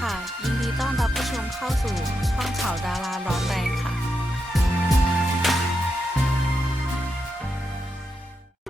ค่ะ ยินดีต้อนรับผู้ชมเข้าสู่ช่องข่าวดาราร้อนแรงค่ะ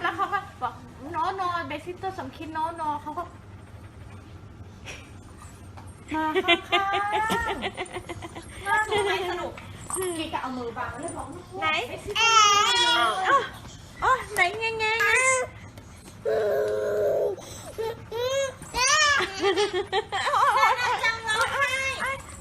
แล้วเขาก็บอกโนโนเบสิโตสมคิดโนโนเขาก็ มาข้างๆน่าสนุกไหมสนุกกีก็เอามือบังแล้วบอกไหนเบสิโตอ๋อไหนแง่แง่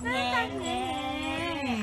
แง่แง่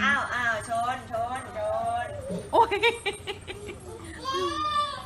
อ้าวอ้าวชนชนชน โอ้ ย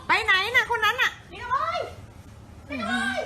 ไปไหนน่ะคนนั้นน่ะนี่เลยนี่เลย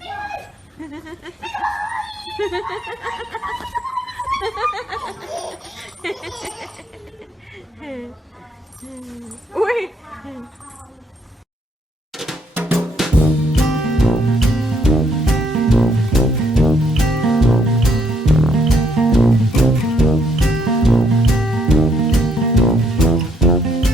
นี่เลยอุ้